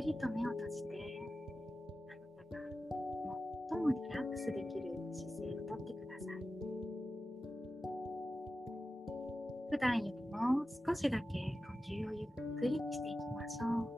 くりと目を閉じてあなたが最もリラックスできる姿勢をとってください。普段よりも少しだけ呼吸をゆっくりしていきましょう。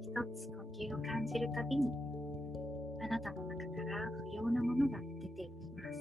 一つ呼吸を感じるたびにあなたの中から不要なものが出ていきます。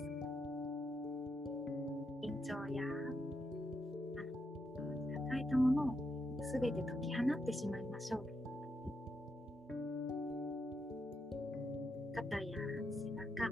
緊張やのをすべて解き放ってしまいましょう。肩や背中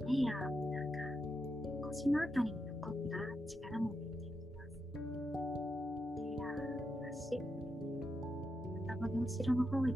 胸やお腹腰のあたりに残った力も抜いていきます。手や足頭の後ろの方や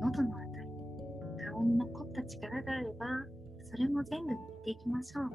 喉のあたり顔に残った力があればそれも全部抜いていきましょう。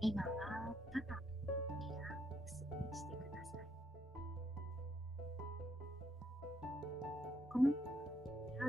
今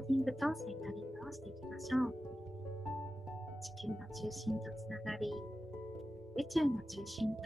グラウディングとセンタリングをしていきましょう。地球の中心とつながり宇宙の中心と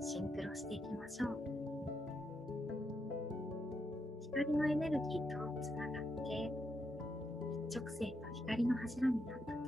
シンクロしていきましょう。光のエネルギーとつながって一直線の光の柱になったと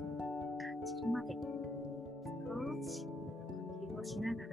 感じるまで少し呼吸をしながら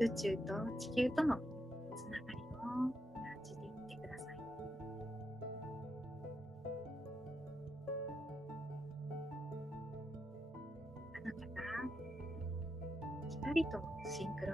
宇宙と地球との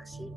し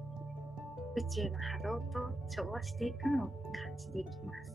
宇宙の波動と調和していくのを感じていきます。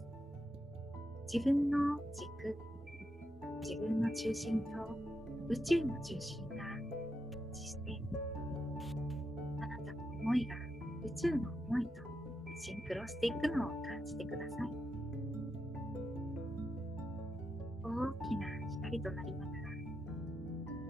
自分の軸自分の中心と宇宙の中心が一致してあなたの思いが宇宙の思いとシンクロしていくのを感じてください。大きな光となりながら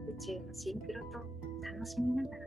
宇宙のシンクロと楽しみながら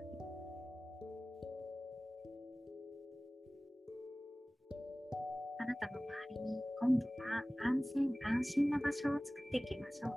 安全安心な場所を作っていきましょう。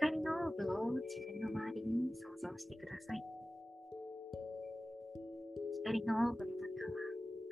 光のオーブを自分の周りに想像してください。光のオーブの中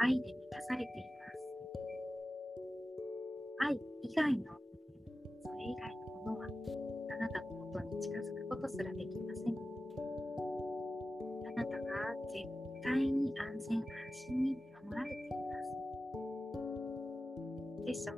は愛で満たされています。愛以外のそれ以外のものはあなたの元に近づくことすらできません。あなたが絶対に安全安心に守られています。セッシ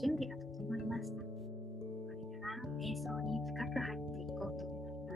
準備が整いました。これから瞑想に深く入っていこうと思い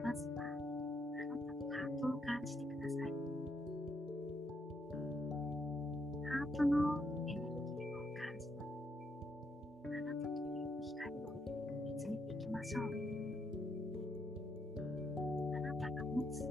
ます。まずはあなたのハートを感じてください。ハートのエネルギーを感じながらあなたという光を見つめていきましょう。あなたが持つ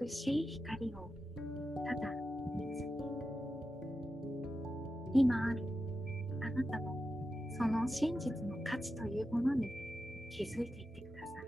美しい光をただ今ある。あなたのその真実の価値というものに気づいていってください。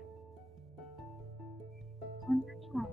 こんなにも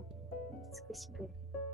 美しく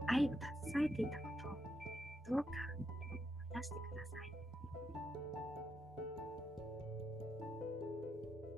愛を携えていたことをどうか出してください。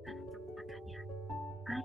あなたの中にある愛を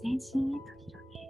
全身へと広げ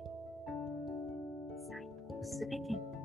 細胞すべてに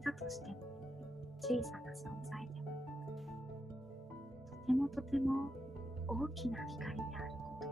上にいたとしても小さな存在でもとてもとても大きな光であることを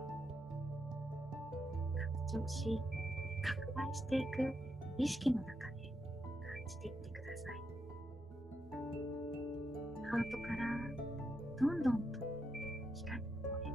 拡張し拡大していく意識の中で感じていってください。ハートからどんどんと光が漏れ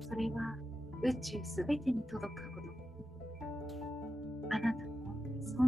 それは宇宙すべてに届くほどあなたの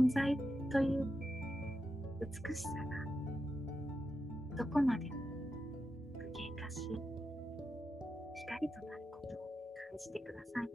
存在という美しさがどこまでも具現化し光となることを感じてください。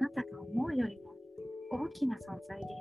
あなたが思うよりも大きな存在です。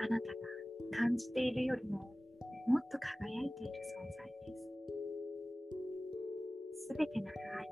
あなたが感じているよりももっと輝いている存在です。すべての愛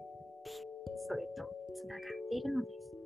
それとつながっているのです。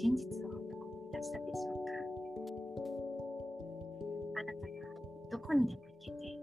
真実を思い。出したでしょうかあなたがどこにでも行けて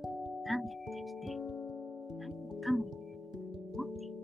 何でもできて何もかも持っていて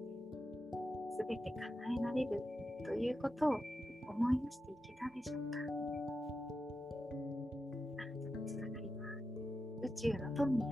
すべて叶えられるということを思い出していけたでしょうか。あなたのつながりは宇宙の富や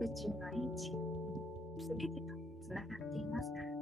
宇宙の英知すべてとつながっていますか。ら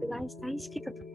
拡大した意識とともに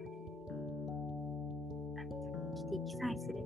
あなたが生きていきさえすれば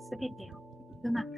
すべてをうまく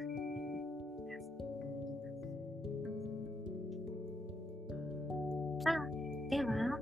さあでは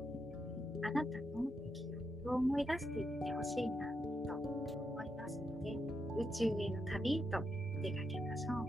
あなたの記憶を思い出していってほしいなと思いますので宇宙への旅へと出かけましょう。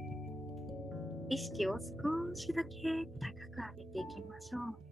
意識を少しだけ高く上げていきましょう。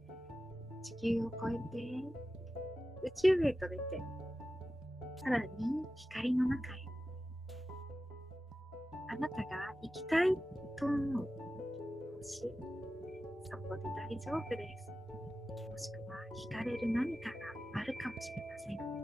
地球を越えて宇宙へと出てさらに光の中へ。あなたが行きたいと思う星。そこで大丈夫です。もしくは惹かれる何かがあるかもしれません。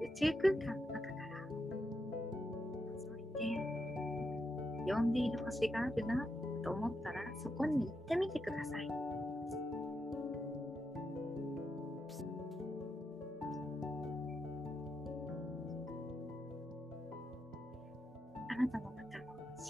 宇宙空間の中から覗いて呼んでいる星があるなと思ったらそこに行ってみてください。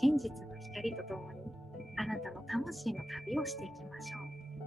真実の光とともにあなたの魂の旅をしていきましょう。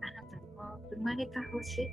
あなたの生まれた星。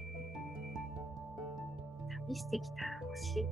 旅してきた星。も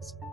しくは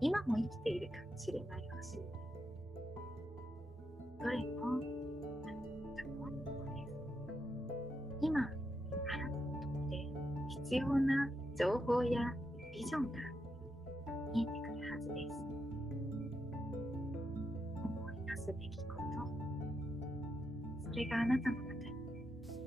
今も生きているかもしれない星。どれもあなたのものです。今あなたにとって必要な情報やビジョンがすべきこと。それがあなたの中に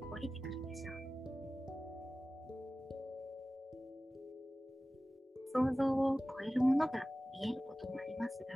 降りてくるでしょう。想像を超えるものが見えることもありますが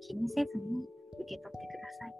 気にせずに受け取ってください。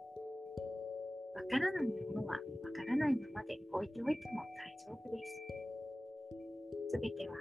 わからないものはわからないままで置いておいても大丈夫です。すべては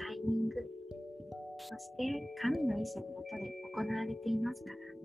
タイミングそして神の意志のもとに行われていますから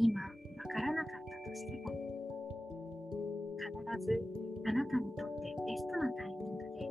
今わからなかったとしても必ずあなたにとってベストなタイミングで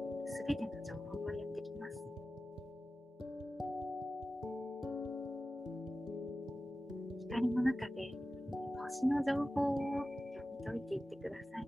全ての情報がやってきます。光の中で星の情報を読み解いていってください。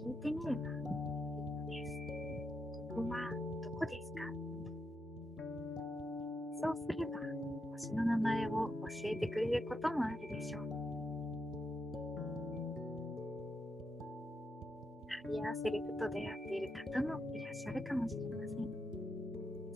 聞いてみればそうすれば星の名前を教えてくれることもあるでしょう。旅やセリフと出会っている方もいらっしゃるかもしれません。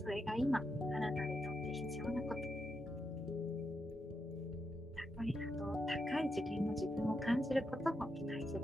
それが今あなたにとって必要なこと。たとえあの高い次元の自分を感じることも大切です。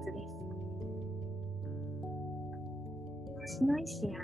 星の意志や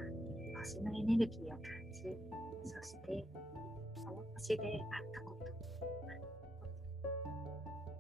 星のエネルギーを感じそして星であったこと。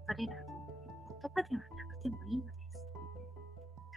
それらの言葉ではなくてもいいのです。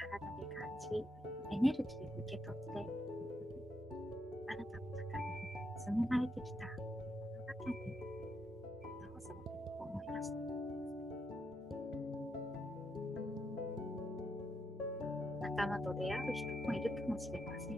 体で感じエネルギーを受け取ってあなたの中に紡がれてきた物語にどうぞ思い出して。仲間と出会う人もいるかもしれません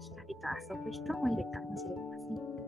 光と遊ぶ人もいるかもしれません。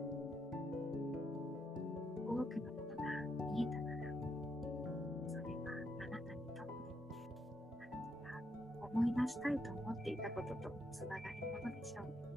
出したいと思っていたこととつながるものでしょう。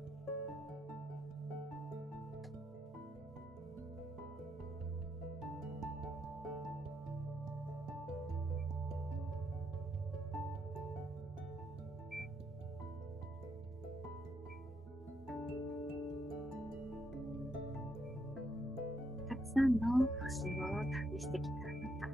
くさんの星を旅してきたあなた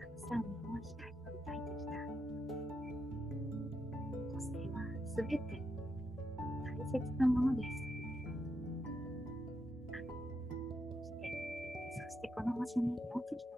たくさんの光を抱いてきたすべて大切なものです。そしてそしてこの星に持ってきた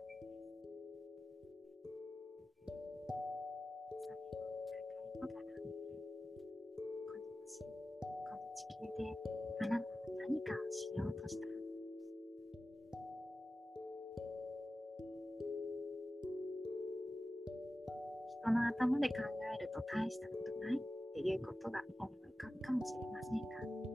人の頭で考えると大したことないっていうことが思い浮かぶかもしれませんが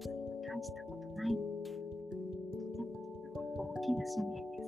それは大したことない。とても大きな使命です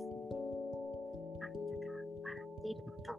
あなたが笑っていることあ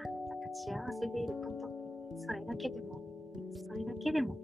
なたが幸せでいることそれだけでもそれだけでも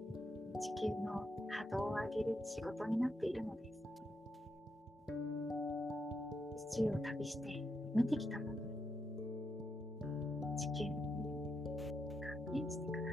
地球の波動を上げる仕事になっているのです。宇宙を旅して見てきたもの。地球に現してください。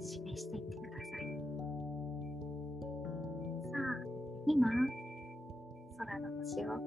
示していってください。さあ、今、空の星を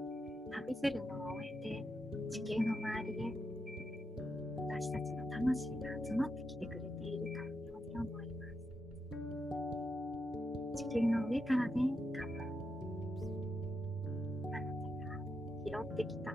旅するのを終えて、地球の周りへ私たちの魂が集まってきてくれているかのように思います。地球の上からで構う。あなたが拾ってきた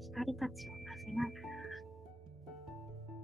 光たちを混ぜながら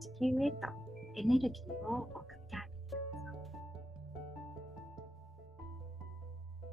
地球へとエネルギーを送ってあげてくだ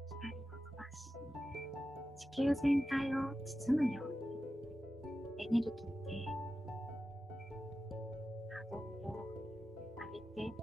さい光を伸ばし地球全体を包むようにエネルギーで波動を上げて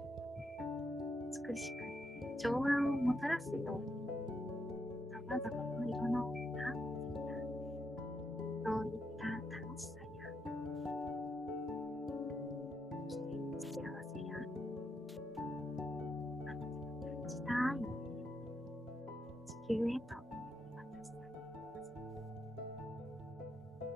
美しく調和をもたらすようにさまざまな色の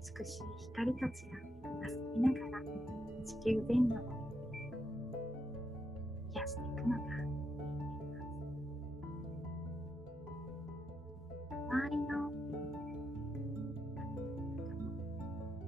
美しい光たちが遊びながら地球全土を癒していくのが周りの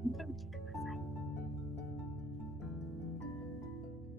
見てみてください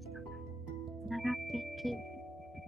人がつながっていき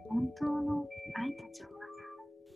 本当の愛と調和が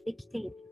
できている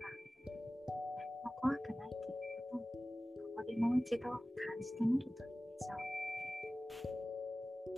もう一度感じてみると。いいでしょう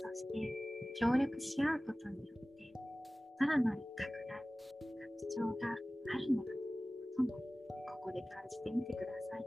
そして協力し合うことによってさらなる拡大拡張があるのだということもここで感じてみてください。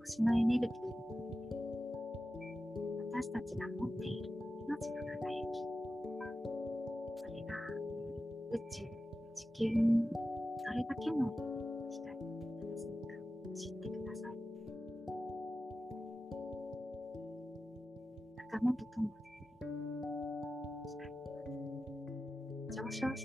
星のエネルギー私たちが持っている命の輝きそれが宇宙地球にどれだけの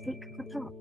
していくことを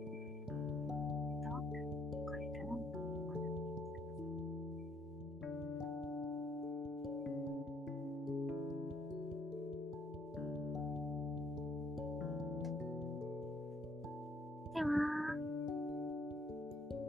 では、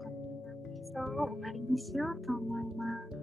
この瞑想を終わりにしようと思います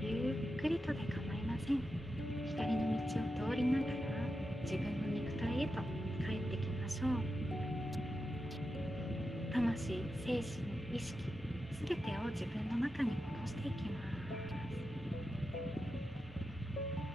ゆっくりとで構いません。光の道を通りながら自分の肉体へとしょう。魂精神意識すべてを自分の中に戻していきます。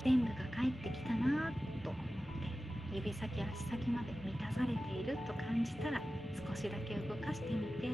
全部が帰ってきたなと思って指先足先まで満たされていると感じたら少しだけ動かしてみて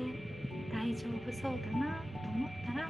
大丈夫そうだなと思ったら